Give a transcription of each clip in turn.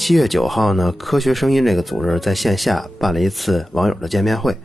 七月九号呢，科学声音这个组织在线下办了一次网友的见面会。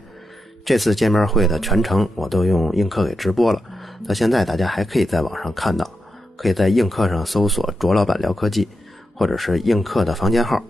这次见面会的全程我都用映客给直播了，到现在大家还可以在网上看到，可以在映客上搜索“卓老板聊科技”，或者是映客的房间号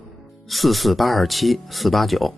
四四八二七四八九，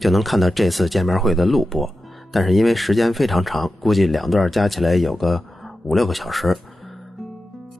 就能看到这次见面会的录播。但是因为时间非常长，估计两段加起来有个五六个小时。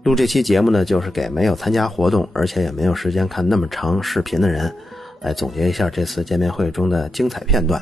录这期节目呢，就是给没有参加活动，而且也没有时间看那么长视频的人，来总结一下这次见面会中的精彩片段。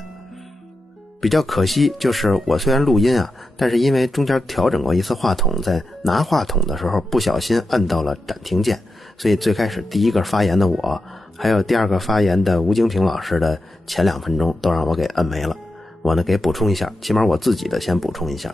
比较可惜就是我虽然录音啊，但是因为中间调整过一次话筒，在拿话筒的时候不小心按到了暂停键，所以最开始第一个发言的我，还有第二个发言的吴京平老师的前两分钟都让我给摁没了。我呢给补充一下，起码我自己的先补充一下，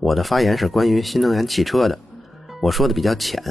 我的发言是关于新能源汽车的。我说的比较浅，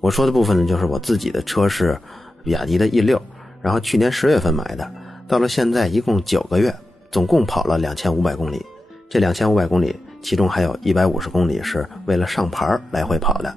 我说的部分呢，就是我自己的车是比亚迪的 E 六，然后去年十月份买的，到了现在一共九个月，总共跑了两千五百公里。这两千五百公里，其中还有一百五十公里是为了上牌来回跑的，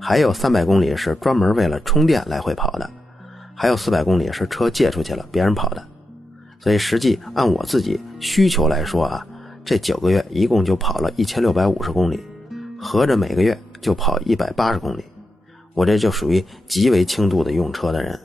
还有三百公里是专门为了充电来回跑的，还有四百公里是车借出去了别人跑的。所以实际按我自己需求来说啊，这九个月一共就跑了一千六百五十公里，合着每个月。就跑一百八十公里，我这就属于极为轻度的用车的人。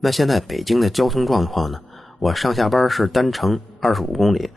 那现在北京的交通状况呢？我上下班是单程二十五公里，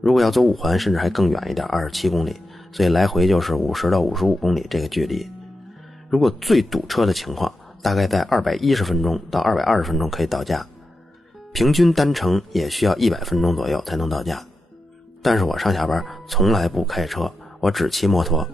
如果要走五环，甚至还更远一点，二十七公里，所以来回就是五十到五十五公里这个距离。如果最堵车的情况，大概在二百一十分钟到二百二十分钟可以到家，平均单程也需要一百分钟左右才能到家。但是我上下班从来不开车，我只骑摩托。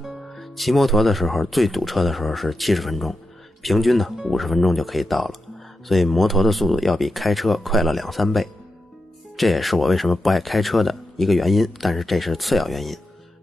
骑摩托的时候，最堵车的时候是七十分钟，平均呢五十分钟就可以到了，所以摩托的速度要比开车快了两三倍，这也是我为什么不爱开车的一个原因。但是这是次要原因，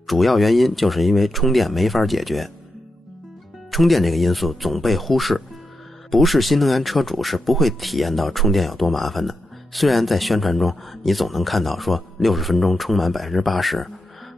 主要原因就是因为充电没法解决，充电这个因素总被忽视，不是新能源车主是不会体验到充电有多麻烦的。虽然在宣传中你总能看到说六十分钟充满百分之八十，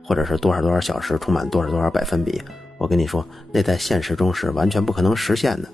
或者是多少多少小时充满多少多少百分比。我跟你说，那在现实中是完全不可能实现的，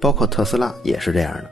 包括特斯拉也是这样的。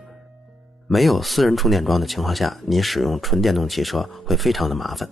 没有私人充电桩的情况下，你使用纯电动汽车会非常的麻烦。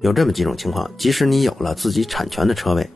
有这么几种情况：即使你有了自己产权的车位，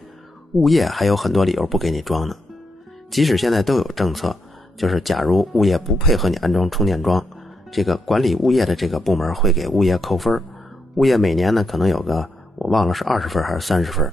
物业还有很多理由不给你装呢。即使现在都有政策，就是假如物业不配合你安装充电桩，这个管理物业的这个部门会给物业扣分。物业每年呢可能有个我忘了是二十分还是三十分。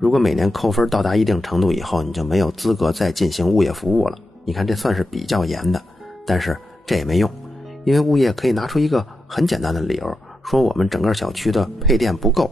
如果每年扣分到达一定程度以后，你就没有资格再进行物业服务了。你看，这算是比较严的，但是这也没用，因为物业可以拿出一个很简单的理由，说我们整个小区的配电不够，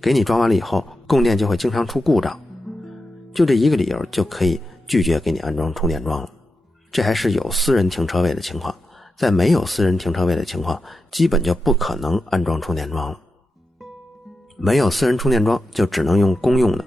给你装完了以后，供电就会经常出故障，就这一个理由就可以拒绝给你安装充电桩了。这还是有私人停车位的情况，在没有私人停车位的情况，基本就不可能安装充电桩了。没有私人充电桩，就只能用公用的。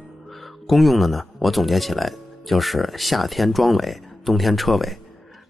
公用的呢，我总结起来就是夏天装尾，冬天车尾。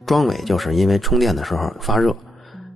装尾就是因为充电的时候发热，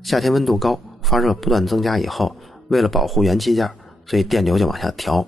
夏天温度高，发热不断增加以后，为了保护元器件，所以电流就往下调。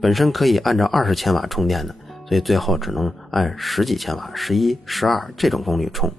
本身可以按照二十千瓦充电的，所以最后只能按十几千瓦、十一、十二这种功率充。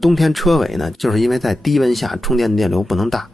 冬天车尾呢，就是因为在低温下充电电流不能大。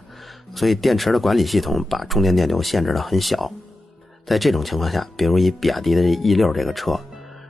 所以电池的管理系统把充电电流限制的很小，在这种情况下，比如以比亚迪的 E 六这个车，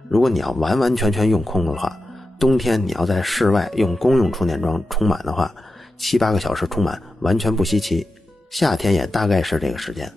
如果你要完完全全用空的话，冬天你要在室外用公用充电桩充满的话，七八个小时充满完全不稀奇。夏天也大概是这个时间，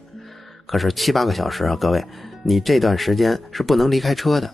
可是七八个小时啊，各位，你这段时间是不能离开车的。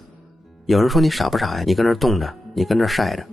有人说你傻不傻呀？你跟那冻着，你跟这晒着，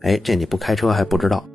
哎，这你不开车还不知道。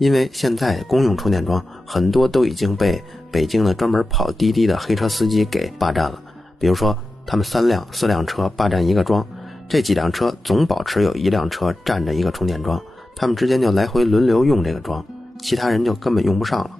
因为现在公用充电桩很多都已经被北京的专门跑滴滴的黑车司机给霸占了。比如说，他们三辆、四辆车霸占一个桩，这几辆车总保持有一辆车占着一个充电桩，他们之间就来回轮流用这个桩，其他人就根本用不上了。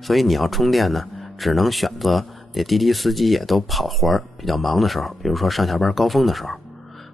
所以你要充电呢，只能选择那滴滴司机也都跑活比较忙的时候，比如说上下班高峰的时候，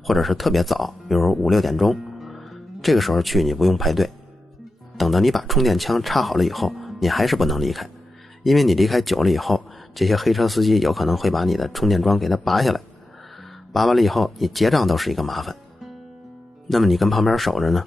或者是特别早，比如五六点钟，这个时候去你不用排队。等到你把充电枪插好了以后，你还是不能离开，因为你离开久了以后，这些黑车司机有可能会把你的充电桩给它拔下来，拔完了以后，你结账都是一个麻烦。那么你跟旁边守着呢，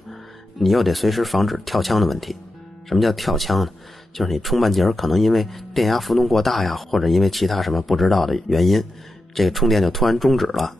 你又得随时防止跳枪的问题。什么叫跳枪呢？就是你充半截可能因为电压浮动过大呀，或者因为其他什么不知道的原因，这个充电就突然终止了。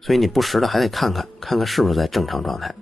所以你不时的还得看看，看看是不是在正常状态。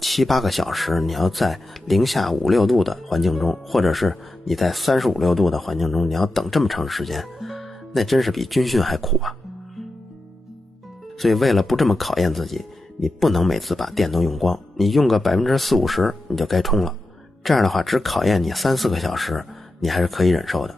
七八个小时，你要在零下五六度的环境中，或者是你在三十五六度的环境中，你要等这么长时间，那真是比军训还苦啊！所以为了不这么考验自己，你不能每次把电都用光，你用个百分之四五十你就该充了。这样的话，只考验你三四个小时，你还是可以忍受的。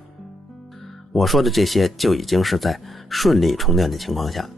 我说的这些就已经是在顺利充电的情况下，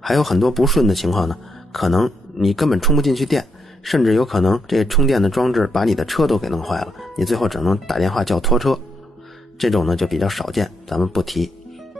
还有很多不顺的情况呢，可能你根本充不进去电。甚至有可能这充电的装置把你的车都给弄坏了，你最后只能打电话叫拖车。这种呢就比较少见，咱们不提。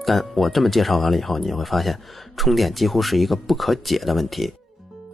但我这么介绍完了以后，你会发现充电几乎是一个不可解的问题。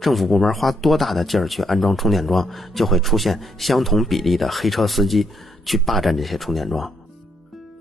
政府部门花多大的劲儿去安装充电桩，就会出现相同比例的黑车司机去霸占这些充电桩。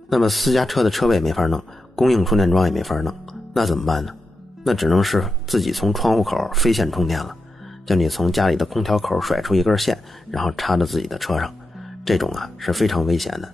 那么私家车的车位没法弄，供应充电桩也没法弄，那怎么办呢？那只能是自己从窗户口飞线充电了。叫你从家里的空调口甩出一根线，然后插到自己的车上，这种啊是非常危险的。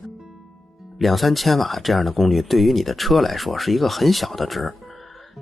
两三千瓦这样的功率对于你的车来说是一个很小的值，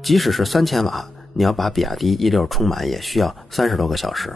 即使是三千瓦，你要把比亚迪 E 六充满也需要三十多个小时，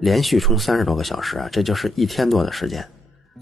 连续充三十多个小时啊，这就是一天多的时间。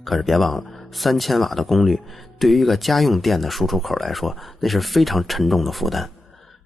可是别忘了，三千瓦的功率对于一个家用电的输出口来说，那是非常沉重的负担。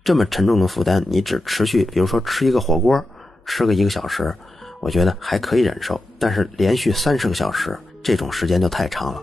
这么沉重的负担，你只持续，比如说吃一个火锅。吃个一个小时，我觉得还可以忍受，但是连续三十个小时，这种时间就太长了。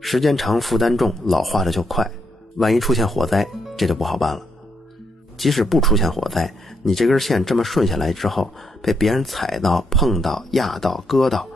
时间长，负担重，老化的就快。万一出现火灾，这就不好办了。即使不出现火灾，你这根线这么顺下来之后，被别人踩到、碰到、压到、割到，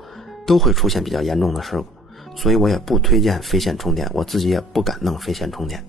都会出现比较严重的事故。所以我也不推荐飞线充电，我自己也不敢弄飞线充电。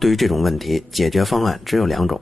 对于这种问题，解决方案只有两种。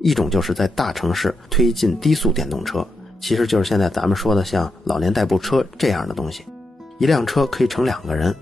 一种就是在大城市推进低速电动车，其实就是现在咱们说的像老年代步车这样的东西，一辆车可以乘两个人。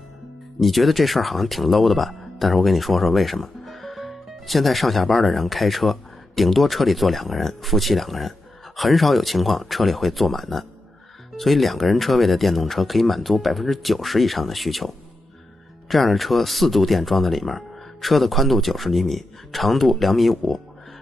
你觉得这事儿好像挺 low 的吧？但是我跟你说说为什么。现在上下班的人开车，顶多车里坐两个人，夫妻两个人，很少有情况车里会坐满的。所以两个人车位的电动车可以满足百分之九十以上的需求。这样的车四度电装在里面，车的宽度九十厘米，长度两米五。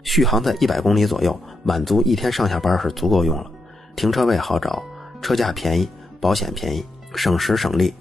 续航在一百公里左右，满足一天上下班是足够用了。停车位好找，车价便宜，保险便宜，省时省力。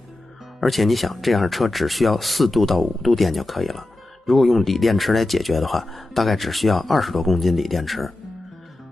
而且你想，这样的车只需要四度到五度电就可以了。如果用锂电池来解决的话，大概只需要二十多公斤锂电池。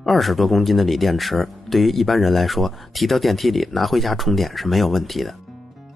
二十多公斤的锂电池，对于一般人来说，提到电梯里拿回家充电是没有问题的。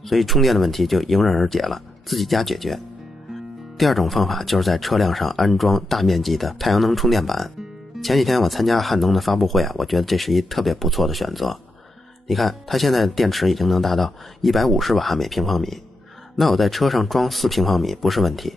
所以充电的问题就迎刃而解了，自己家解决。第二种方法就是在车辆上安装大面积的太阳能充电板。前几天我参加汉能的发布会啊，我觉得这是一特别不错的选择。你看，它现在电池已经能达到一百五十瓦每平方米，那我在车上装四平方米不是问题。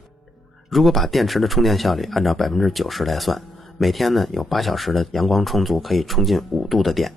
如果把电池的充电效率按照百分之九十来算，每天呢有八小时的阳光充足，可以充进五度的电。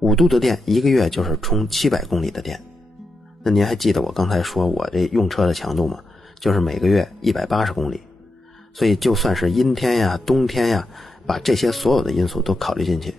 五度的电一个月就是充七百公里的电。那您还记得我刚才说我这用车的强度吗？就是每个月一百八十公里，所以就算是阴天呀、冬天呀，把这些所有的因素都考虑进去，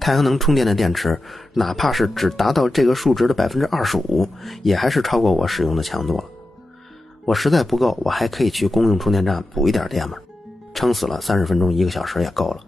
太阳能充电的电池，哪怕是只达到这个数值的百分之二十五，也还是超过我使用的强度了。我实在不够，我还可以去公用充电站补一点电嘛，撑死了三十分钟、一个小时也够了。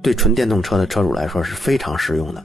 对纯电动车的车主来说是非常实用的。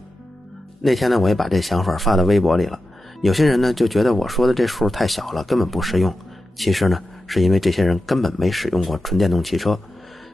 那天呢，我也把这想法发到微博里了，有些人呢就觉得我说的这数太小了，根本不实用。其实呢，是因为这些人根本没使用过纯电动汽车。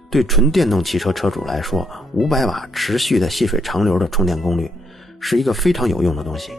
对纯电动汽车车主来说，五百瓦持续的细水长流的充电功率，是一个非常有用的东西。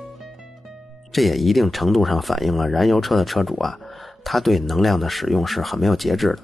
这也一定程度上反映了燃油车的车主啊，他对能量的使用是很没有节制的，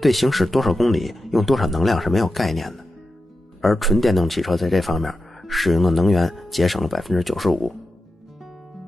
对行驶多少公里用多少能量是没有概念的。而纯电动汽车在这方面使用的能源节省了百分之九十五。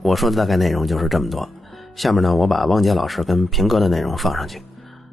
我说的大概内容就是这么多。下面呢，我把汪杰老师跟平哥的内容放上去，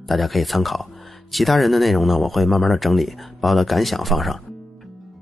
大家可以参考。其他人的内容呢，我会慢慢的整理，把我的感想放上。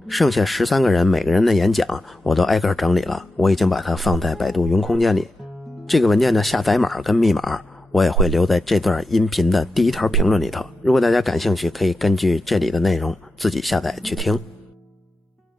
剩下十三个人每个人的演讲，我都挨个整理了，我已经把它放在百度云空间里。这个文件的下载码跟密码，我也会留在这段音频的第一条评论里头。如果大家感兴趣，可以根据这里的内容自己下载去听。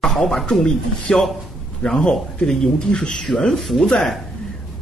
好，把重力抵消。然后这个油滴是悬浮在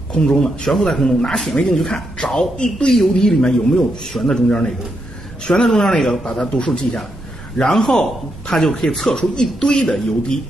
空中的，悬浮在空中，拿显微镜去看，找一堆油滴里面有没有悬在中间那个，悬在中间那个把它读数记下来，然后他就可以测出一堆的油滴，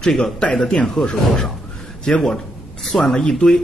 这个带的电荷是多少？结果算了一堆，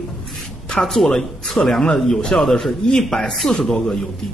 他做了测量了有效的是一百四十多个油滴，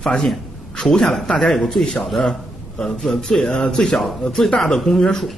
发现除下来大家有个最小的呃最最呃最小呃最大的公约数，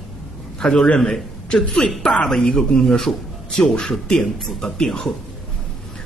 他就认为这最大的一个公约数就是电子的电荷。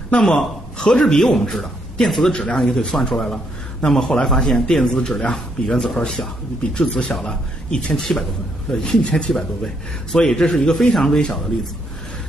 那么核质比我们知道，电子的质量也给算出来了。那么后来发现电子质量比原子核小，比质子小了一千七百多分，呃一千七百多倍。所以这是一个非常微小的粒子。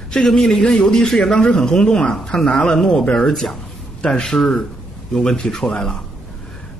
这个密立根油滴试验当时很轰动啊，他拿了诺贝尔奖，但是有问题出来了。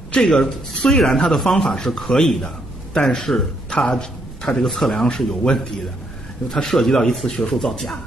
这个虽然它的方法是可以的，但是它它这个测量是有问题的，因为它涉及到一次学术造假。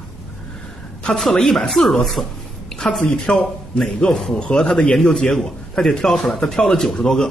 他测了一百四十多次，他自己挑哪个符合他的研究结果，他就挑出来，他挑了九十多个，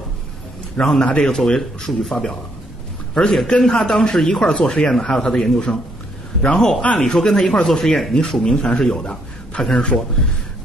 然后拿这个作为数据发表了。而且跟他当时一块儿做实验的还有他的研究生。然后按理说跟他一块儿做实验，你署名权是有的。他跟人说，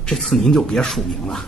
这次您就别署名了，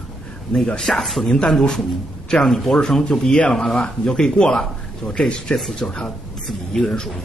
那个下次您单独署名，这样你博士生就毕业了嘛，对吧？你就可以过了。就这这次就是他自己一个人署名。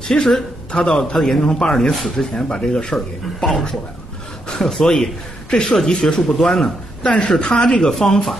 其实他到他的研究生八二年死之前，把这个事儿给爆出来了。所以这涉及学术不端呢。但是他这个方法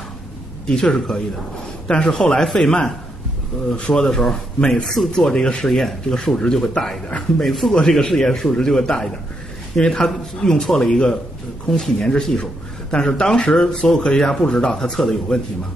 的确是可以的。但是后来费曼。呃，说的时候，每次做这个试验，这个数值就会大一点；每次做这个试验，数值就会大一点，因为他用错了一个空气粘滞系数。但是当时所有科学家不知道他测的有问题嘛，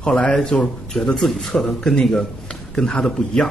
后来就觉得自己测的跟那个跟他的不一样，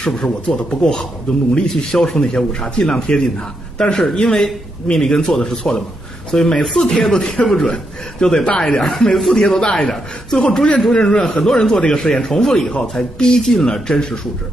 是不是我做的不够好？就努力去消除那些误差，尽量贴近它。但是因为密里根做的是错的嘛。所以每次贴都贴不准，就得大一点，每次贴都大一点，最后逐渐逐渐逐渐，很多人做这个实验，重复了以后，才逼近了真实数值。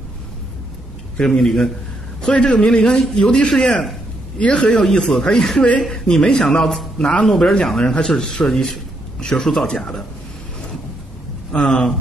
这个密里根，所以这个密里根油滴试验也很有意思。他因为你没想到拿诺贝尔奖的人，他就是涉及学术造假的。嗯，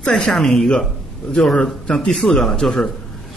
再下面一个就是像第四个了，就是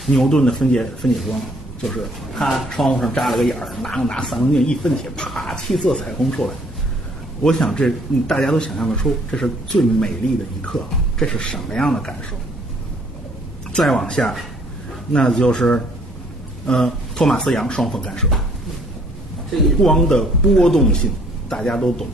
牛顿的分解分解光。就是他窗户上扎了个眼儿，拿拿三棱镜一分解，啪，七色彩虹出来。我想这大家都想象得出，这是最美丽的一刻，这是什么样的感受？再往下，那就是，呃，托马斯杨双缝干涉。这个光的波动性大家都懂。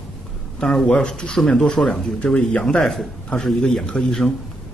当然，我要顺便多说两句，这位杨大夫他是一个眼科医生，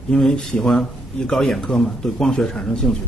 因为喜欢一搞眼科嘛，对光学产生兴趣。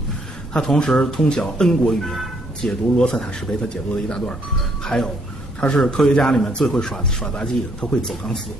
他同时通晓 N 国语言，解读罗塞塔石碑，他解读了一大段还有，他是科学家里面最会耍耍杂技的，他会走钢丝，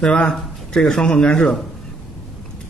对吧？这个双缝干涉，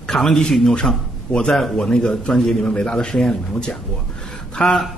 卡文迪许牛称，我在我那个专辑里面《伟大的实验》里面我讲过，他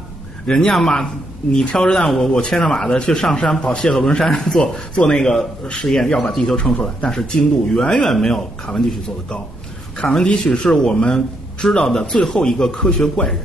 人家马你挑着担，我我牵着马的去上山跑谢赫伦山做 做那个实验，要把地球撑出来，但是精度远远没有卡文迪许做的高。卡文迪许是我们知道的最后一个科学怪人。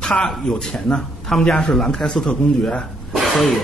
他有钱呢，他们家是兰开斯特公爵，所以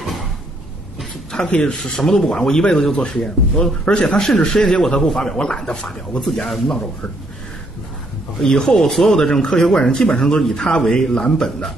他可以什么都不管，我一辈子就做实验。我而且他甚至实验结果他不发表，我懒得发表，我自己爱闹着玩儿。以后所有的这种科学怪人基本上都是以他为蓝本的。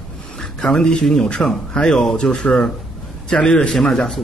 卡文迪许扭秤，还有就是伽利略斜面加速，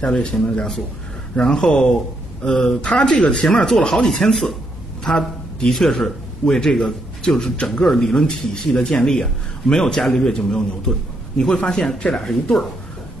伽利略斜面加速，然后。呃，他这个斜面做了好几千次，他的确是为这个就是整个理论体系的建立啊，没有伽利略就没有牛顿。你会发现这俩是一对儿，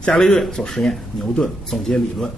伽利略做实验，牛顿总结理论，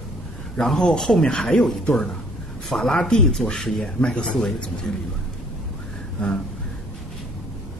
然后后面还有一对儿呢，法拉第做实验，麦克斯韦总结理论，嗯，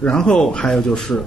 然后还有就是，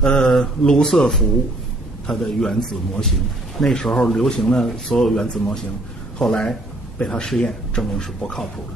呃，卢瑟福他的原子模型，那时候流行的所有原子模型，后来。被他试验证明是不靠谱的。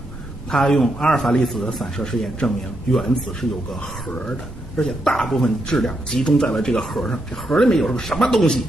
他用阿尔法粒子的散射试验证明原子是有个核的，而且大部分质量集中在了这个核上。这核里面有个什么东西？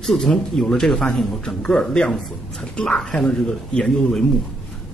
自从有了这个发现以后，整个量子才拉开了这个研究的帷幕。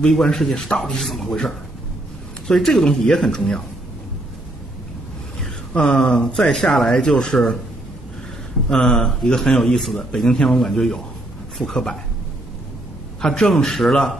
微观世界到底是怎么回事？所以这个东西也很重要。嗯，再下来就是，嗯，一个很有意思的，北京天文馆就有复刻版。他证实了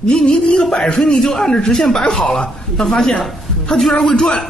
你你一个摆锤你就按着直线摆好了，他发现它居然会转。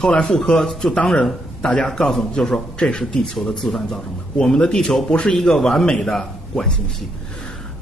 后来妇科就当着大家告诉你，就是说这是地球的自转造成的。我们的地球不是一个完美的惯性系，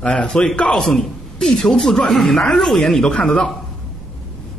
哎，所以告诉你，地球自转，你拿肉眼你都看得到。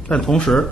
但同时，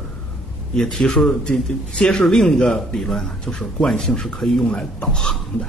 也提出这这揭示另一个理论啊，就是惯性是可以用来导航的，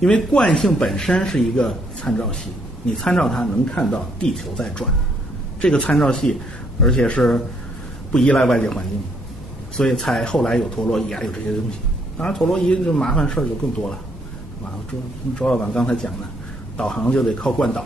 因为惯性本身是一个参照系，你参照它能看到地球在转，这个参照系，而且是不依赖外界环境。所以才后来有陀螺仪啊，有这些东西。当然，陀螺仪就麻烦事儿就更多了。啊，周周老板刚才讲的，导航就得靠惯导。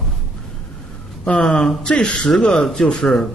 嗯，这十个就是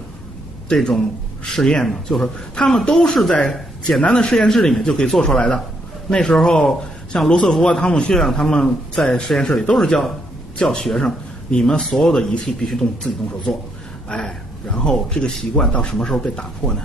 这种试验呢，就是他们都是在简单的实验室里面就可以做出来的。那时候，像罗瑟福啊、汤姆逊啊，他们在实验室里都是叫叫学生，你们所有的仪器必须动自己动手做。哎，然后这个习惯到什么时候被打破呢？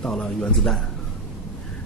到了原子弹。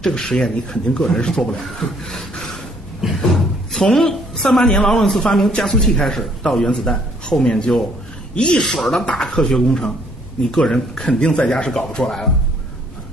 这个实验你肯定个人是做不了的。从三八年劳伦斯发明加速器开始，到原子弹，后面就一水儿的大科学工程，你个人肯定在家是搞不出来了。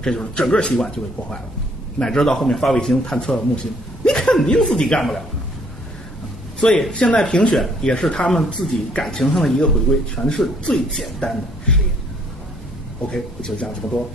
这就是整个习惯就被破坏了，乃至到后面发卫星探测木星，你肯定自己干不了。所以现在评选也是他们自己感情上的一个回归，全是最简单的实验。OK，我就讲这么多。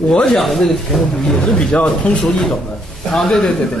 我讲的这个题目也是比较通俗易懂的啊，对对对对。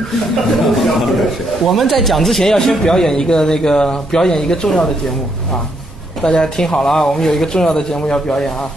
我们在讲之前要先表演一个那个表演一个重要的节目啊，大家听好了啊，我们有一个重要的节目要表演啊。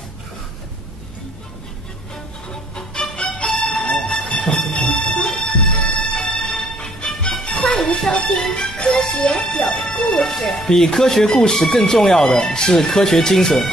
欢迎收听《科学有故事》。比科学故事更重要的是科学精神。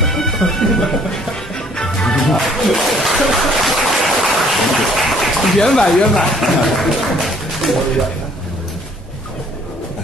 原版原版。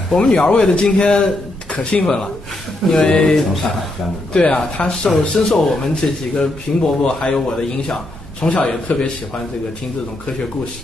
我们女儿为了今天可兴奋了，因为对啊，他受深受我们这几个平伯伯还有我的影响，从小也特别喜欢这个听这种科学故事。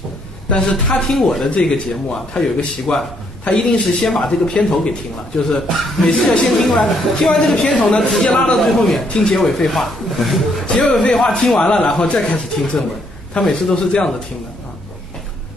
但是他听我的这个节目啊，他有一个习惯，他一定是先把这个片头给听了，就是每次要先听完，听完这个片头呢，直接拉到最后面听结尾废话，结尾废话听完了，然后再开始听正文。他每次都是这样子听的啊。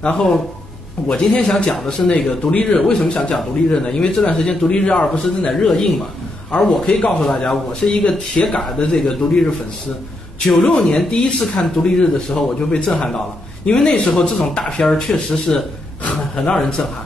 然后我今天想讲的是那个独立日，为什么想讲独立日呢？因为这段时间独立日二不是正在热映嘛，而我可以告诉大家，我是一个铁杆的这个独立日粉丝。九六年第一次看独立日的时候，我就被震撼到了，因为那时候这种大片儿确实是很很让人震撼。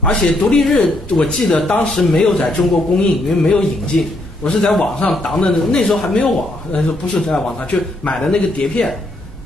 而且独立日，我记得当时没有在中国公映，因为没有引进，我是在网上当的，那时候还没有网，呃，不是在网上就买的那个碟片，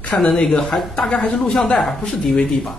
看的那个还大概还是录像带，还不是 DVD 吧。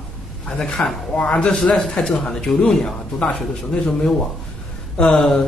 还在看，哇，这实在是太震撼了！九六年啊，读大学的时候，那时候没有网。呃，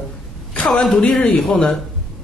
看完独立日以后呢，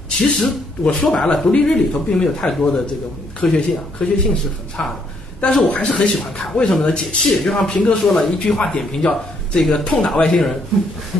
其实我说白了，独立日里头并没有太多的这个科学性啊，科学性是很差的。但是我还是很喜欢看，为什么呢？解气，就像平哥说了一句话点评叫“这个痛打外星人”，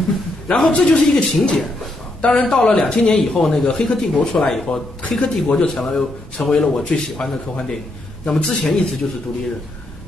然后这就是一个情节。当然，到了两千年以后，那个《黑客帝国》出来以后，《黑客帝国》就成了成为了我最喜欢的科幻电影。那么之前一直就是独立日。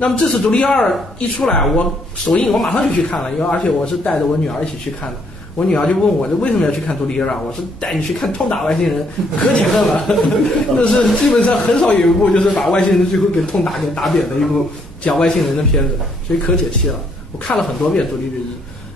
那么这次《独立二》一出来，我首映我马上就去看了，因为而且我是带着我女儿一起去看的。我女儿就问我，这为什么要去看《独立二》啊？我说带你去看痛打外星人，可解恨了。那是基本上很少有一部就是把外星人最后给痛打给打扁的一部讲外星人的片子，所以可解气了。我看了很多遍《独立日一》，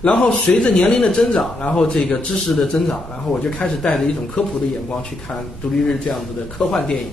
然后随着年龄的增长，然后这个知识的增长，然后我就开始带着一种科普的眼光去看《独立日》这样子的科幻电影。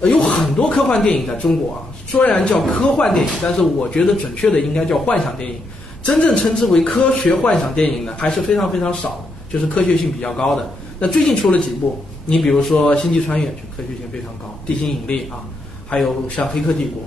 呃，有很多科幻电影在中国啊，虽然叫科幻电影，但是我觉得准确的应该叫幻想电影。真正称之为科学幻想电影呢，还是非常非常少的，就是科学性比较高的。那最近出了几部，你比如说《星际穿越》，就科学性非常高，《地心引力》啊，还有像《黑客帝国》。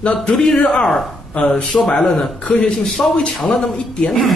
那《独立日二》呃，说白了呢，科学性稍微强了那么一点点，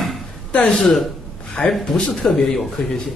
但是还不是特别有科学性。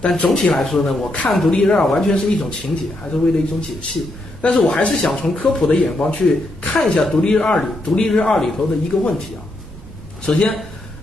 但总体来说呢，我看《独立日二》完全是一种情节，还是为了一种解气。但是我还是想从科普的眼光去看一下《独立日二》里《独立日二》里头的一个问题啊。首先，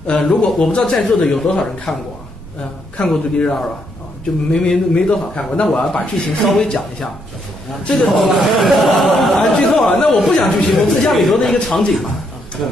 呃，如果我不知道在座的有多少人看过啊，嗯，看过《独立日二》吧？啊，就没没没多少看过。那我要把剧情稍微讲一下。这个 啊，剧透啊！那我不讲剧情，我只讲里头的一个场景嘛。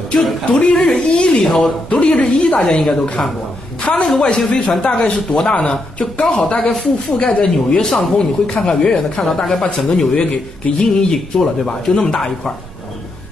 就《独立日一》里头，《独立日一》大家应该都看过，它那个外星飞船大概是多大呢？就刚好大概覆覆盖在纽约上空，你会看看远远的看到，大概把整个纽约给给阴影隐住了，对吧？就那么大一块儿。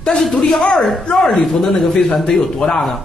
但是《独立二二》里头的那个飞船得有多大呢？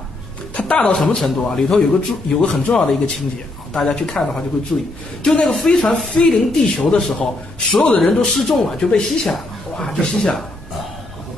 它大到什么程度啊？里头有个重有个很重要的一个情节，大家去看的话就会注意，就那个飞船飞临地球的时候，所有的人都失重了，就被吸起来了，哇，就吸起来了，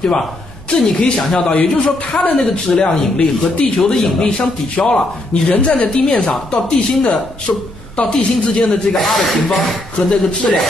对吧？这你可以想象到，也就是说，它的那个质量引力和地球的引力相抵消了。你人站在地面上，到地心的是到地心之间的这个 r 的平方和那个质量，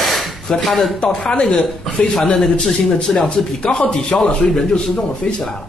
和它的到它那个飞船的那个质心的质量之比刚好抵消了，所以人就失重了，飞起来了。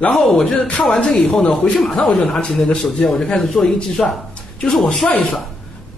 然后我就是看完这个以后呢，回去马上我就拿起那个手机，我就开始做一个计算，就是我算一算，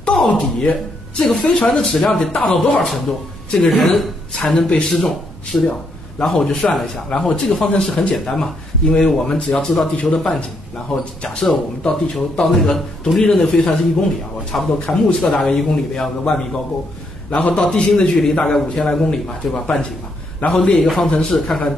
到底这个飞船的质量得大到多少程度，这个人才能被失重失掉。然后我就算了一下，然后这个方程式很简单嘛，因为我们只要知道地球的半径，然后假设我们到地球到那个独立日的飞船是一公里啊，我差不多看目测大概一公里的样子，万米高空，然后到地心的距离大概五千来公里嘛，对吧？半径嘛，然后列一个方程式，看看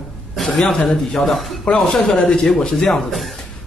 怎么样才能抵消掉。后来我算出来的结果是这样子的：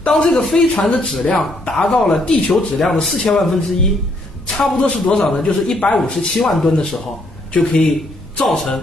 当这个飞船的质量达到了地球质量的四千万分之一，差不多是多少呢？就是一百五十七万吨的时候，就可以造成。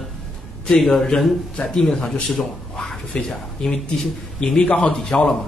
这个人在地面上就失重了，哇，就飞起来了，因为地心引力刚好抵消了嘛。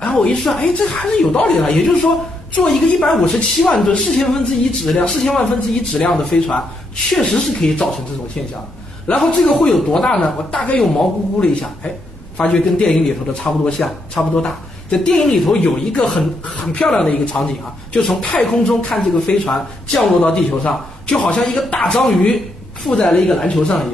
然后我一算，哎，这还是有道理的。也就是说，做一个一百五十七万吨、四千分之一质量、四千万分之一质量的飞船，确实是可以造成这种现象。然后这个会有多大呢？我大概用毛估估了一下，哎，发觉跟电影里头的差不多像，差不多大。在电影里头有一个很很漂亮的一个场景啊，就从太空中看这个飞船降落到地球上，就好像一个大章鱼附在了一个篮球上一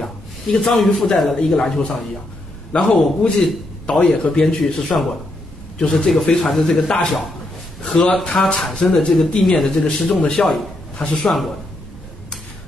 样。一个章鱼附在了一个篮球上一样，然后我估计导演和编剧是算过的，就是这个飞船的这个大小和它产生的这个地面的这个失重的效应，它是算过的。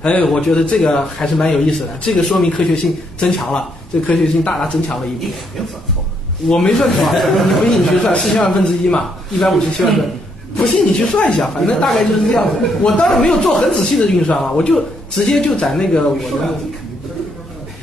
哎，我觉得这个还是蛮有意思的，这个说明科学性增强了，这科学性大大增强了一点。没有算错，我没算错，你不信你去算四千万分之一嘛，一百五十七万吨，不信你去算一下，反正大概就是这样子。我当然没有做很仔细的运算啊，我就直接就在那个我的。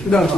量子，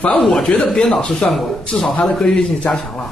反正我觉得编导是算过的，至少它的科学性加强了。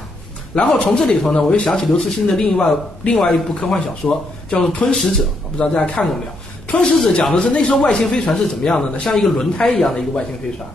然后从这里头呢，我又想起刘慈欣的另外另外一部科幻小说，叫做《吞食者》，不知道大家看过没有？《吞食者》讲的是那艘外星飞船是怎么样的呢？像一个轮胎一样的一个外星飞船，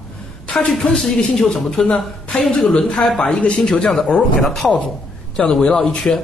它去吞食一个星球怎么吞呢？它用这个轮胎把一个星球这样子哦给它套住，这样子围绕一圈，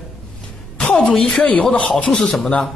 套住一圈以后的好处是什么呢？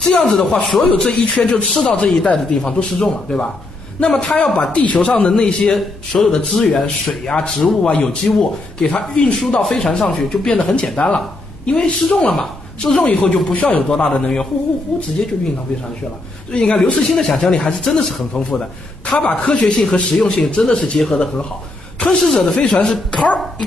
这样子的话，所有这一圈就吃到这一带的地方都失重了，对吧？那么他要把地球上的那些所有的资源，水呀、植物啊、有机物，给它运输到飞船上去，就变得很简单了。因为失重了嘛，失重以后就不需要有多大的能源，呼呼呼，直接就运到飞船去了。所以你看，刘慈欣的想象力还是真的是很丰富的。他把科学性和实用性真的是结合的很好。吞噬者的飞船是啪一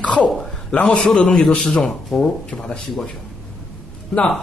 扣，然后所有的东西都失重了，哦，就把它吸过去了。那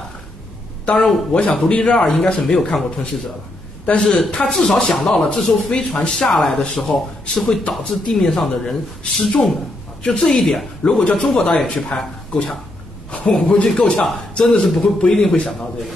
当然，我想独立日二应该是没有看过吞噬者的。但是他至少想到了，这艘飞船下来的时候是会导致地面上的人失重的。就这一点，如果叫中国导演去拍，够呛，我估计够呛，真的是不会不一定会想到这个。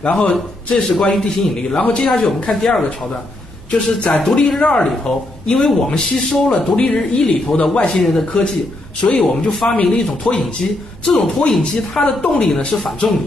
然后这是关于地心引力。然后接下去我们看第二个桥段，就是在《独立日二》里头，因为我们吸收了《独立日一》里头的外星人的科技，所以我们就发明了一种拖引机。这种拖引机它的动力呢是反重力。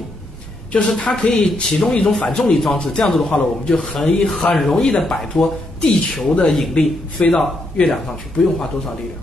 就是它可以启动一种反重力装置，这样子的话呢，我们就很很容易的摆脱地球的引力，飞到月亮上去，不用花多少力量。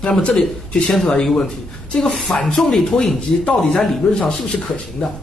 那么这里就牵扯到一个问题：这个反重力拖引机到底在理论上是不是可行的？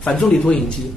反重力拖引机，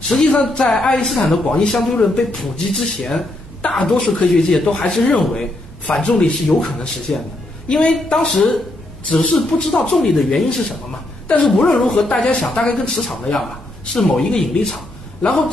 实际上在爱因斯坦的广义相对论被普及之前，大多数科学界都还是认为反重力是有可能实现的，因为当时只是不知道重力的原因是什么嘛。但是无论如何，大家想大概跟磁场那样吧，是某一个引力场，然后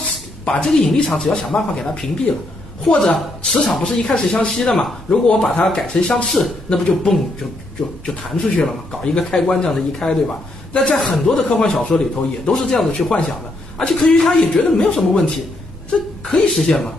把这个引力场只要想办法给它屏蔽了，或者磁场不是一开始相吸的嘛？如果我把它改成相斥，那不就嘣就就就弹出去了嘛？搞一个开关这样的一开，对吧？那在很多的科幻小说里头也都是这样子去幻想的，而且科学家也觉得没有什么问题，这可以实现嘛？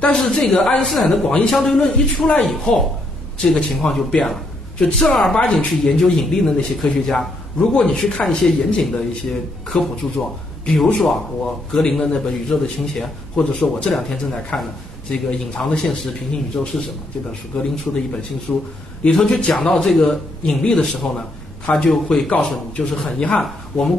但是这个爱因斯坦的广义相对论一出来以后，这个情况就变了，就正儿八经去研究引力的那些科学家。如果你去看一些严谨的一些科普著作，比如说啊，我格林的那本《宇宙的倾斜》，或者说我这两天正在看的这个《隐藏的现实：平行宇宙是什么》这本书，格林出的一本新书，里头就讲到这个引力的时候呢，他就会告诉你，就是很遗憾，我们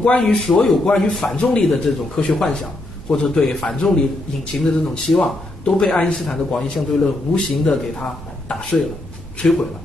关于所有关于反重力的这种科学幻想，或者对反重力引擎的这种期望，都被爱因斯坦的广义相对论无形的给它打碎了、摧毁了。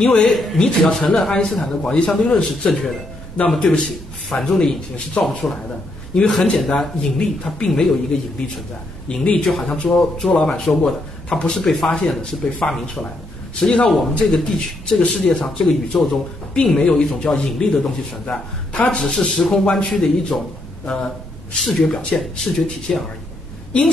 因为你只要承认爱因斯坦的广义相对论是正确的，那么对不起，反重力引擎是造不出来的。因为很简单，引力它并没有一个引力存在，引力就好像周周老板说过的，它不是被发现的，是被发明出来的。实际上，我们这个地区、这个世界上、这个宇宙中，并没有一种叫引力的东西存在，它只是时空弯曲的一种呃视觉表现、视觉体现而已。因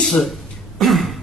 此，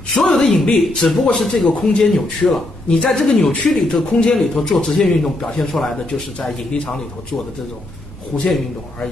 所有的引力只不过是这个空间扭曲了。你在这个扭曲里头空间里头做直线运动，表现出来的就是在引力场里头做的这种弧线运动而已。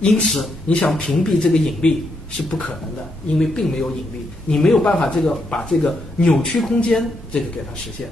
因此，你想屏蔽这个引力是不可能的，因为并没有引力，你没有办法这个把这个扭曲空间这个给它实现。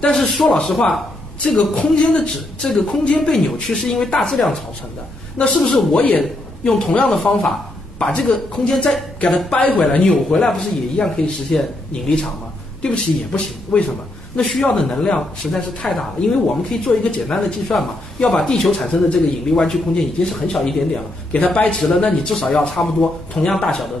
但是说老实话，这个空间的指这个空间被扭曲是因为大质量造成的，那是不是我也用同样的方法把这个空间再给它掰回来、扭回来，不是也一样可以实现引力场吗？对不起，也不行。为什么？那需要的能量实在是太大了。因为我们可以做一个简单的计算嘛，要把地球产生的这个引力弯曲空间已经是很小一点点了，给它掰直了，那你至少要差不多同样大小的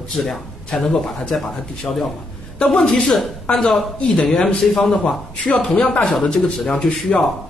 质量才能够把它再把它抵消掉嘛。但问题是，按照 E 等于 mc 方的话，需要同样大小的这个质量，就需要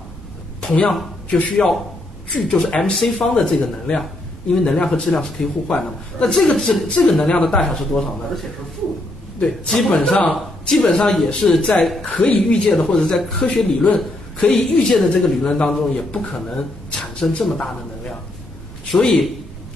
同样就需要距就是 mc 方的这个能量，因为能量和质量是可以互换的嘛。那这个质这个能量的大小是多少呢？而且是负的。对，基本上基本上也是在可以预见的或者在科学理论可以预见的这个理论当中，也不可能产生这么大的能量。所以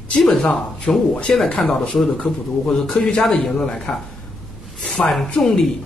基本上啊，从我现在看到的所有的科普读物或者科学家的言论来看，反重力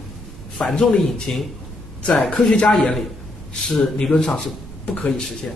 反重力引擎在科学家眼里是理论上是不可以实现的。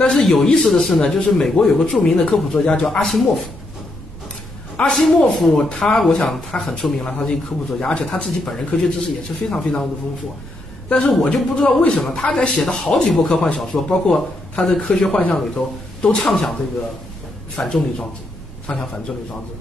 但是有意思的是呢，就是美国有个著名的科普作家叫阿西莫夫。阿西莫夫他，我想他很出名了，他是一个科普作家，而且他自己本人科学知识也是非常非常的丰富。但是我就不知道为什么他在写的好几部科幻小说，包括他的科学幻象里头，都畅想这个反重力装置，畅想反重力装置。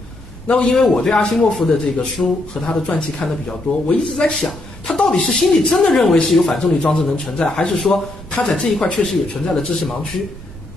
那么因为我对阿西莫夫的这个书和他的传记看的比较多，我一直在想，他到底是心里真的认为是有反重力装置能存在，还是说他在这一块确实也存在了知识盲区？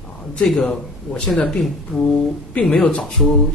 啊，这个我现在并不并没有找出。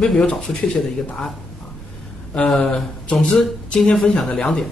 并没有找出确切的一个答案啊，呃，总之今天分享的两点，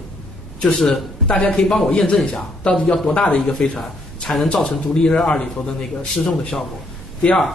就是大家可以帮我验证一下，到底要多大的一个飞船才能造成独立日二里头的那个失重的效果？第二，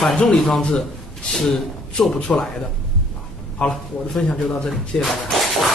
反重力装置是做不出来的啊。好了，我的分享就到这里，谢谢大家。